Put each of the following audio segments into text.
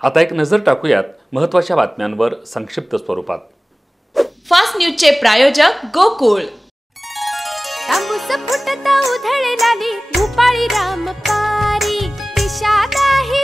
आता एक नजर टाकूयात महत्त्वाच्या बातम्यांवर संक्षिप्त स्वरूपात. फास्ट न्यूजचे प्रायोजक गोकुळ. भूपाळी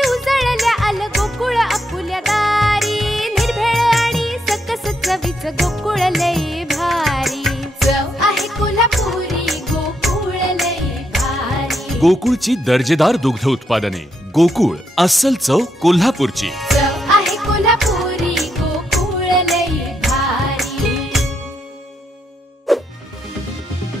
उजळल्या आल गोकुळ आपुल्या दारी. निर्भेळ आणि सकस चवीच गोकुळ लय भारी. चव आहे कोल्हापुरी गोकुळ लय भारी. गोकुळची दर्जेदार दुग्ध उत्पादने गोकुळ अस्सल चव कोल्हापूरची. चव आहे कोल्हापुरी गोकुळ लय भारी.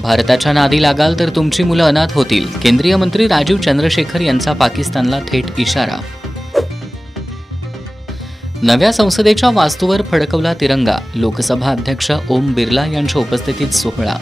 भारताच्या नादी लागाल तर तुमची मुलं अनाथ होतील. केंद्रीय मंत्री राजीव चंद्रशेखर यांचा पाकिस्तानला थेट इशारा. नव्या संसदेच्या वास्तूवर फडकवला तिरंगा. लोकसभा अध्यक्ष ओम बिर्ला यांच्या उपस्थितीत सोहळा.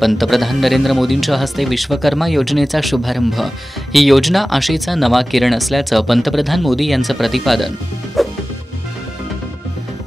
पंतप्रधान नरेंद्र मोदींच्या हस्ते विश्वकर्मा योजनेचा शुभारंभ. ही योजना आशेचा नवा किरण असल्याचं पंतप्रधान मोदी यांचं प्रतिपादन.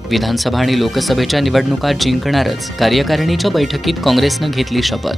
विधानसभा आणि लोकसभेच्या निवडणुका जिंकणारच कार्यकारिणीच्या बैठकीत काँग्रेसनं घेतली शपथ.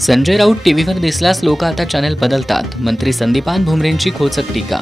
संजय राऊत टीव्हीवर दिसल्यास लोक आता चॅनेल बदलतात. मंत्री संदीपान भुमरेंची खोचक टीका.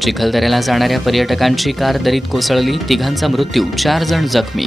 चिखलदऱ्याला जाणाऱ्या पर्यटकांची कार दरीत कोसळली. तिघांचा मृत्यू चार जण जखमी.